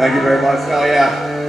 Thank you very much. Oh, yeah. Yeah,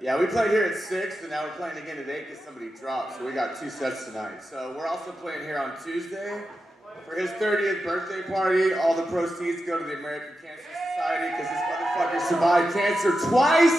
Yeah, we played here at 6, and now we're playing again at 8 because somebody dropped, so we got two sets tonight. So we're also playing here on Tuesday for his 30th birthday party. All the proceeds go to the American Cancer Society because this motherfucker survived cancer twice.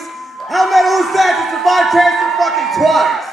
How metal is that to survive cancer fucking twice?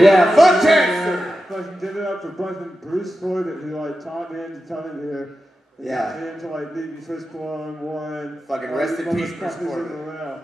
Yeah, fuck cancer! Fucking give it up for fucking Bruce Floyd who like taught me to come in here. Yeah. into like beat me fistball and one. Fucking rest in peace, Bruce motherfuckers Floyd. in the round.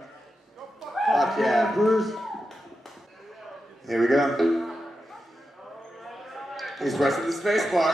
Fuck yeah. Bruce. Here we go. He's pressing the space bar.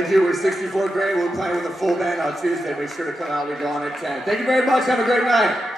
Thank you. We're 64 Grade. We're playing with a full band on Tuesday. Make sure to come out. We go on at 10. Thank you very much. Have a great night.